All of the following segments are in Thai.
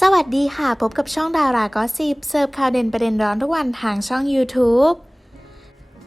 สวัสดีค่ะ พบกับช่องดาราก็สิบเสิร์ฟข่าวเด่นประเด็นร้อนทุกวันทางช่อง YouTube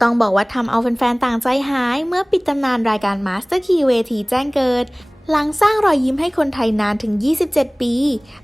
ต้องบอกว่าทำเอาแฟนๆ ต่างใจหาย เมื่อปิดตำนานรายการ Master Key เวทีแจ้งเกิด หลังสร้างรอยยิ้มให้คนไทยนานถึง 27 ปี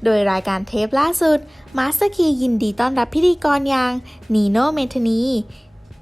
โดยรายการเทปล่าสุด Master Key ยินดีต้อนรับพิธีกรอย่างนีโนเมทนี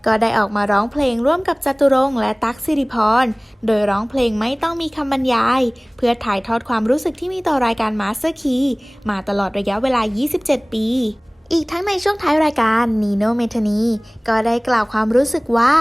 ก็ได้ออกมาร้องเพลงร่วมกับจตุรงค์และตั๊กสิริพร โดยร้องเพลงไม่ต้องมีคำบรรยาย เพื่อถ่ายทอดความรู้สึกที่มีต่อรายการ Master Key มาตลอดระยะเวลา 27 ปี อีกทั้งในช่วงท้ายรายการนีโนเมทนีก็ได้กล่าวความรู้สึกว่า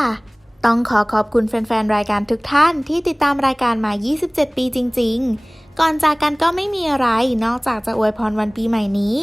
ต้องขอขอบคุณแฟนๆ รายการทุกท่านที่ติดตามรายการมา 27 ปีจริง ๆ ก่อนจากกันก็ไม่มีอะไร นอกจากจะอวยพรวันปีใหม่นี้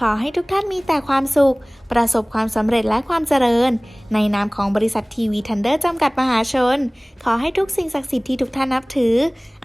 ขอให้ทุกท่านมีแต่ความสุข ประสบความสำเร็จและความเจริญ ในนามของบริษัททีวีทันเดอร์จำกัดมหาชน ขอให้ทุกสิ่งศักดิ์สิทธิ์ที่ทุกท่านนับถือ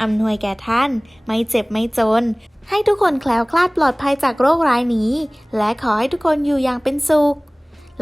อำนวยแก่ท่าน ไม่เจ็บไม่จน ให้ทุกคนแคล้วคลาดปลอดภัยจากโรคร้ายนี้ และขอให้ทุกคนอยู่อย่างเป็นสุข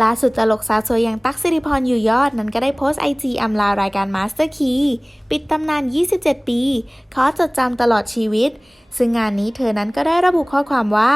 ล่าสุดตลกสาวสวยอย่างตั๊กสิริพรอยู่ยอดนั้นก็ได้โพสต์ไอจีอำลารายการ Master Key ปิดตำนาน 27 ปี ขอจดจำตลอดชีวิต ซึ่งงานนี้เธอนั้นก็ได้ระบุข้อความว่า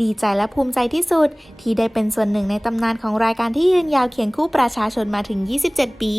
ดีใจและภูมิใจที่สุด ที่ได้เป็นส่วนหนึ่งในตำนานของรายการที่ยืนยาวเคียงคู่ประชาชนมาถึง 27 ปี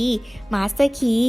Master Key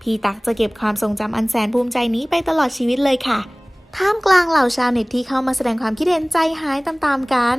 พี่ตั๊กจะเก็บความทรงจำอันแสนภูมิใจนี้ไปตลอดชีวิตเลยค่ะ ท่ามกลางเหล่าชาวเน็ตที่เข้ามาแสดงความคิดเห็นใจหายตามๆกัน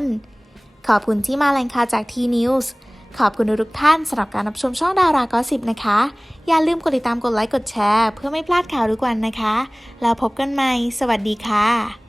ขอบคุณที่มาแหล่งข่าวจากทีนิวส์ขอบคุณทุกท่านสำหรับการรับชมช่องดารากอสิบนะคะ อย่าลืมกดติดตามกดไลค์กดแชร์ เพื่อไม่พลาดข่าวทุกวันนะคะ แล้วพบกันใหม่ สวัสดีค่ะ